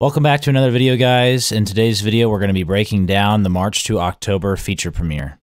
Welcome back to another video, guys. In today's video, we're going to be breaking down the March to October feature premiere.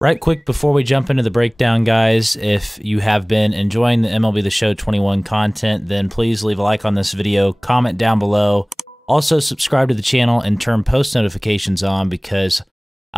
Right quick before we jump into the breakdown, guys, if you have been enjoying the MLB The Show 21 content, then please leave a like on this video, comment down below, also subscribe to the channel and turn post notifications on because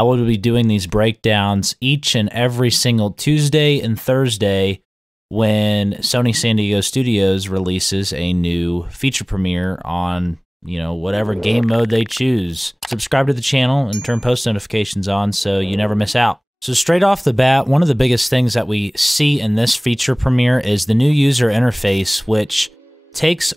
I will be doing these breakdowns each and every single Tuesday and Thursday when Sony San Diego Studios releases a new feature premiere on, you know, whatever game mode they choose. Subscribe to the channel and turn post notifications on so you never miss out. So straight off the bat, one of the biggest things that we see in this feature premiere is the new user interface, which takes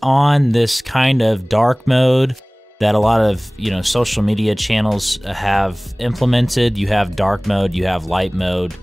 on this kind of dark mode that a lot of you know social media channels have implemented. You have dark mode, you have light mode.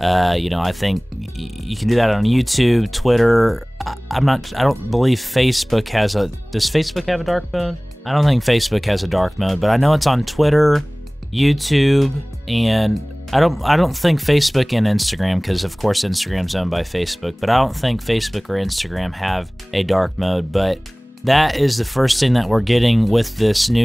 Uh, you know, I think you can do that on YouTube, Twitter. I'm not. I don't believe Facebook has a. Does Facebook have a dark mode? I don't think Facebook has a dark mode, but I know it's on Twitter, YouTube, and I don't. I don't think Facebook and Instagram, because of course Instagram's owned by Facebook, but I don't think Facebook or Instagram have a dark mode. But that is the first thing that we're getting with this new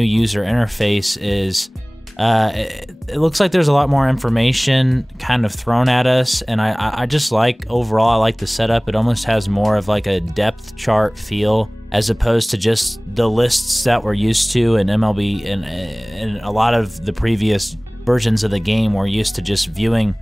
user interface is uh, it, it, looks like there's a lot more information kind of thrown at us and I, I just like overall I like the setup. It almost has more of like a depth chart feel as opposed to just the lists that we're used to in MLB and, and a lot of the previous versions of the game. We're used to just viewing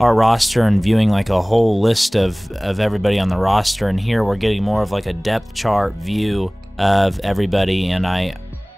our roster and viewing like a whole list of, of everybody on the roster and here we're getting more of like a depth chart view of everybody, and I,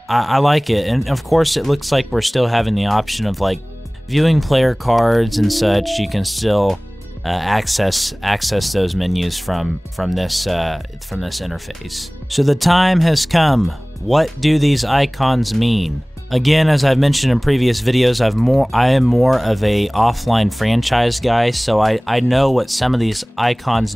I, I like it. And of course, it looks like we're still having the option of like viewing player cards and such. You can still uh, access access those menus from from this uh, from this interface. So the time has come. What do these icons mean? Again, as I've mentioned in previous videos, I've more I am more of a offline franchise guy, so I, I know what some of these icons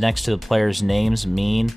next to the players' names mean.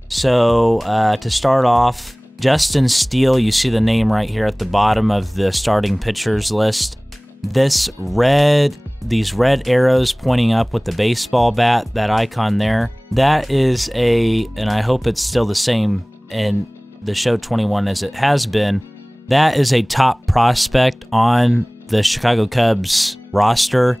So uh, to start off, Justin Steele, you see the name right here at the bottom of the starting pitchers list. This red, these red arrows pointing up with the baseball bat, that icon there, that is a, and I hope it's still the same in the show 21 as it has been, that is a top prospect on the Chicago Cubs roster.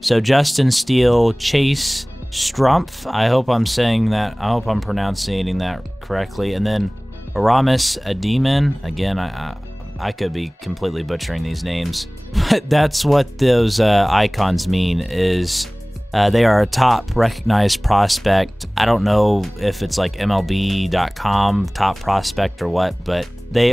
So Justin Steele, Chase Strumpf. I hope I'm saying that. I hope I'm pronouncing that correctly. And then Aramis Ademan. Again, I, I, I could be completely butchering these names, but that's what those uh, icons mean. Is uh, they are a top recognized prospect. I don't know if it's like MLB.com top prospect or what, but they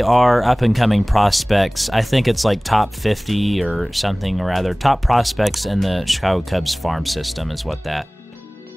are up and coming prospects. I think it's like top 50 or something, or rather, top prospects in the Chicago Cubs farm system is what that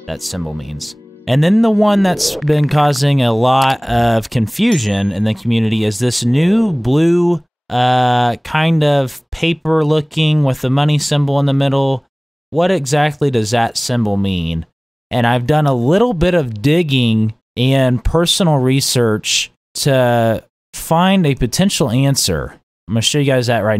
that symbol means. And then the one that's been causing a lot of confusion in the community is this new blue uh, kind of paper looking with the money symbol in the middle. What exactly does that symbol mean? And I've done a little bit of digging and personal research to find a potential answer. I'm going to show you guys that right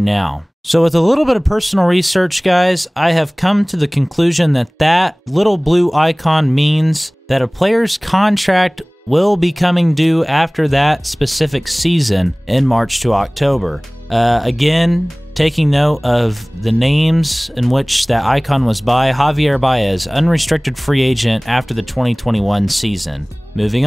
now. So with a little bit of personal research, guys, I have come to the conclusion that that little blue icon means that a player's contract will be coming due after that specific season in March to October. Uh, again, taking note of the names in which that icon was by Javier Baez, unrestricted free agent after the 2021 season. Moving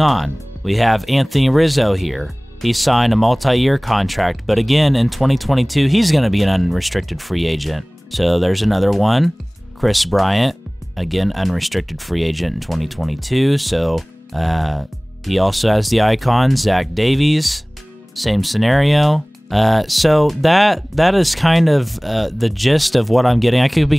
on, we have Anthony Rizzo here. He signed a multi year contract, but again, in 2022, he's going to be an unrestricted free agent. So there's another one. Kris Bryant, again, unrestricted free agent in 2022. So uh, he also has the icon. Zach Davies, same scenario. Uh, so that that is kind of uh, the gist of what I'm getting. I could be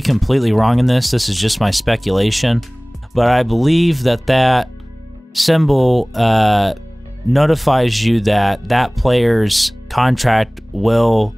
completely wrong in this. This is just my speculation, but I believe that that symbol uh, notifies you that that player's contract will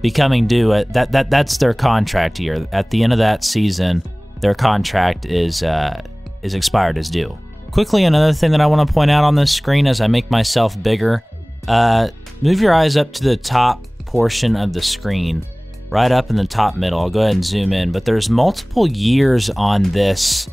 be coming due at that that that's their contract year. At the end of that season, their contract is uh, is expired is due. Quickly, another thing that I want to point out on this screen as I make myself bigger, uh, move your eyes up to the top portion of the screen. right up in the top middle. I'll go ahead and zoom in, but there's multiple years on this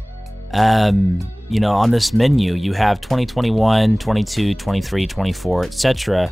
um, you know, on this menu. You have 2021, 22, 23, 24, etc.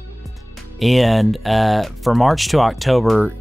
And uh, for March to October,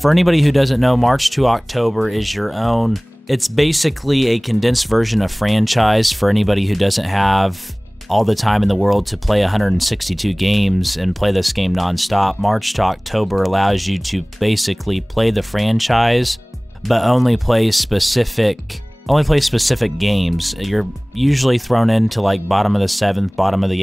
for anybody who doesn't know, March to October is your own. It's basically a condensed version of franchise for anybody who doesn't have all the time in the world to play 162 games and play this game nonstop. March to October allows you to basically play the franchise, but only play specific only play specific games. You're usually thrown into like bottom of the seventh, bottom of the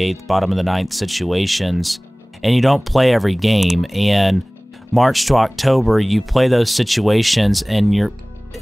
eighth, bottom of the ninth situations, and you don't play every game. And March to October, you play those situations, and your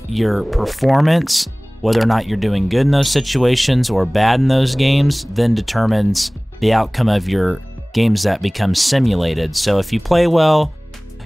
your performance whether or not you're doing good in those situations or bad in those games then determines the outcome of your games that become simulated. So if you play well,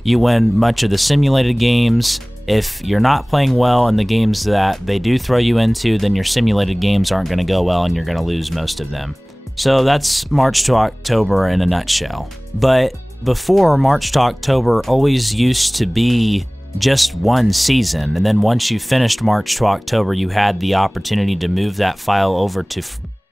you win much of the simulated games. If you're not playing well in the games that they do throw you into, then your simulated games aren't going to go well and you're going to lose most of them. So that's March to October in a nutshell. But before, March to October always used to be just one season. And then once you finished March to October, you had the opportunity to move that file over to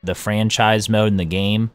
the franchise mode in the game.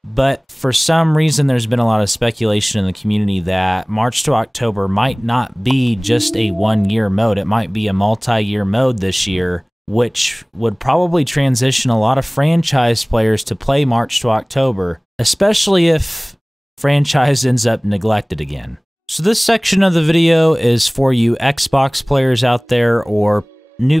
But for some reason, there's been a lot of speculation in the community that March to October might not be just a one year mode. It might be a multi year mode this year, which would probably transition a lot of franchise players to play March to October, especially if franchise ends up neglected again. So this section of the video is for you Xbox players out there or new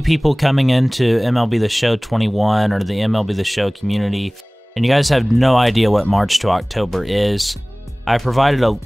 people coming into MLB The Show 21 or the MLB The Show community, and you guys have no idea what March to October is. I provided a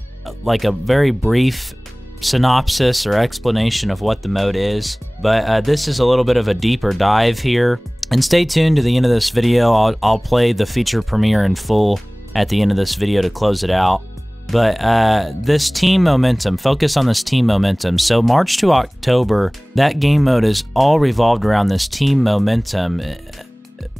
like a very brief synopsis or explanation of what the mode is, but uh, this is a little bit of a deeper dive here. And stay tuned to the end of this video. I'll, I'll play the feature premiere in full at the end of this video to close it out. But uh, this team momentum, focus on this team momentum. So March to October, that game mode is all revolved around this team momentum,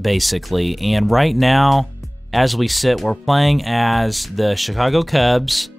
basically. And right now, as we sit, we're playing as the Chicago Cubs.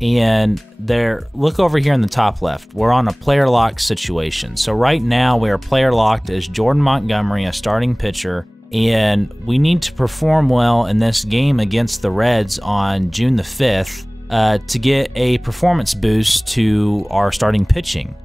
And there, look over here in the top left. We're on a player lock situation. So right now, we are player locked as Jordan Montgomery, a starting pitcher, and we need to perform well in this game against the Reds on June the 5th uh, to get a performance boost to our starting pitching.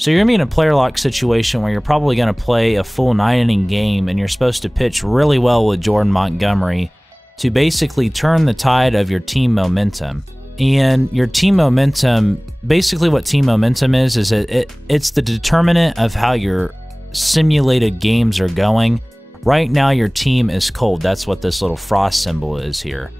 So you're going to be in a player lock situation where you're probably going to play a full nine inning game and you're supposed to pitch really well with Jordan Montgomery to basically turn the tide of your team momentum. And your team momentum, basically what team momentum is, is it, it it's the determinant of how your simulated games are going Right now, your team is cold. That's what this little frost symbol is here.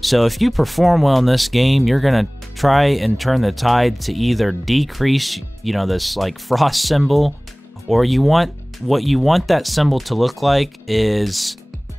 So if you perform well in this game, you're going to try and turn the tide to either decrease, you know, this like frost symbol, or you want what you want that symbol to look like is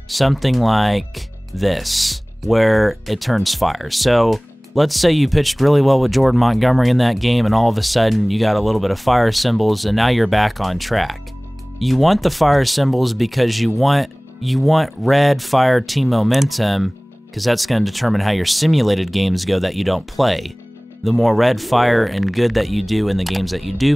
something like this, where it turns fire. So let's say you pitched really well with Jordan Montgomery in that game, and all of a sudden you got a little bit of fire symbols, and now you're back on track. You want the fire symbols because you want you want red fire team momentum because that's going to determine how your simulated games go that you don't play. The more red fire and good that you do in the games that you do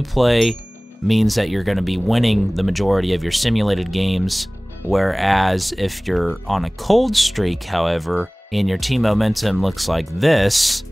play means that you're going to be winning the majority of your simulated games. Whereas if you're on a cold streak, however, and your team momentum looks like this,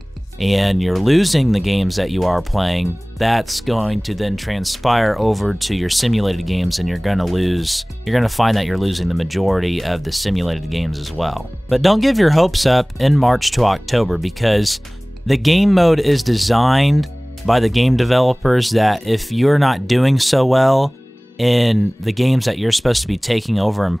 and you're losing the games that you are playing, that's going to then transpire over to your simulated games and you're going to lose. You're going to find that you're losing the majority of the simulated games as well. But don't give your hopes up in March to October because the game mode is designed by the game developers that if you're not doing so well in the games that you're supposed to be taking over and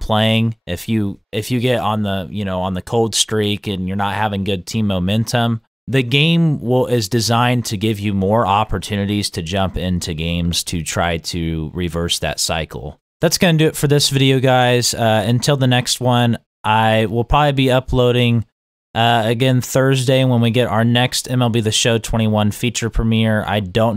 playing, if you if you get on the, you know, on the cold streak and you're not having good team momentum, the game will is designed to give you more opportunities to jump into games to try to reverse that cycle. That's going to do it for this video, guys. Uh, until the next one, I will probably be uploading uh, again Thursday when we get our next MLB The Show 21 feature premiere. I don't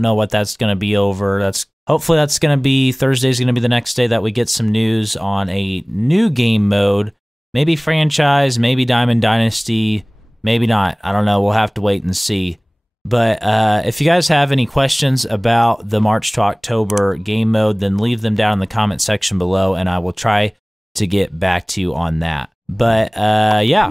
know what that's going to be over. That's hopefully that's going to be Thursday's going to be the next day that we get some news on a new game mode, maybe franchise, maybe Diamond Dynasty Maybe not. I don't know. We'll have to wait and see. But uh, if you guys have any questions about the March to October game mode, then leave them down in the comment section below, and I will try to get back to you on that. But uh, yeah,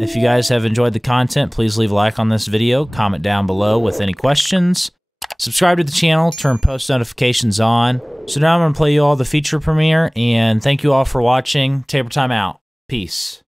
if you guys have enjoyed the content, please leave a like on this video, comment down below with any questions, subscribe to the channel, turn post notifications on. So now I'm going to play you all the feature premiere, and thank you all for watching. Tabortime out. Peace.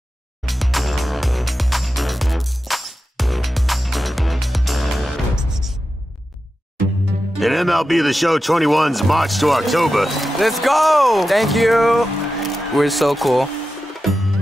In MLB The Show 21's March to October, Let's go! Thank you. We're so cool.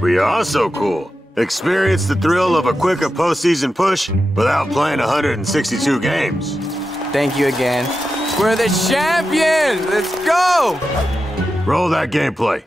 we are so cool. Experience the thrill of a quicker postseason push without playing 162 games. Thank you again. We're the champions! Let's go! Roll that gameplay.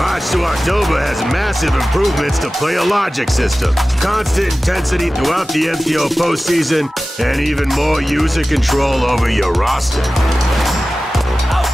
March to October has massive improvements to Player Logic system, constant intensity throughout the MTO postseason, and even more user control over your roster.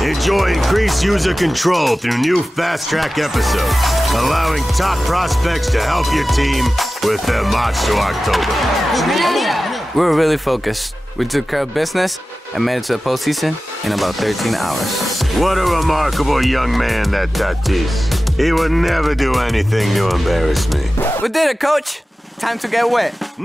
Enjoy increased user control through new fast track episodes, allowing top prospects to help your team with their March to October. We were really focused. We took care of business and made it to the postseason in about 13 hours. What a remarkable young man that Tatis. He would never do anything to embarrass me. We did it, coach. Time to get wet.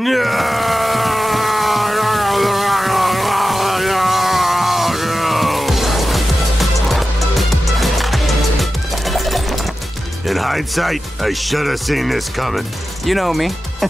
In hindsight, I should have seen this coming. You know me.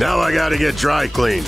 now I gotta get dry clean.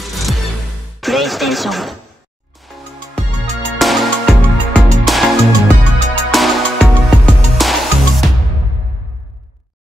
PlayStation.